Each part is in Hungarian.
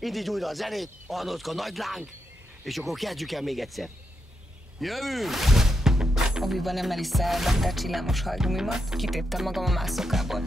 Indíts újra a zenét, Arnoldka nagy láng, és akkor kezdjük el még egyszer. Jövünk! Oviban Melissa elvette a csillámos hajdumimat, kitéptem magam a mászókából.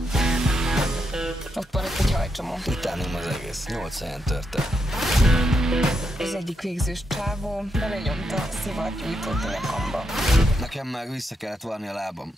Ott maradt egy hajcsomó. Utánum az egész. Nyolc helyen tört el. Az egyik végzős csávó belenyomta a szivartyújtót a nyakamba. Nekem már vissza kellett varni a lábam.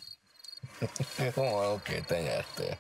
Jó, oké, te nyertél.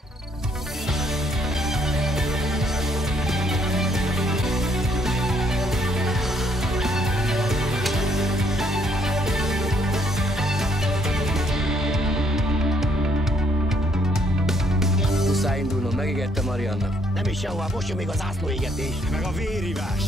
Muszáj indulnom, megígérte Mariannak. Nem is sehova, most jön még az ászlóégetés. Meg a vérivás.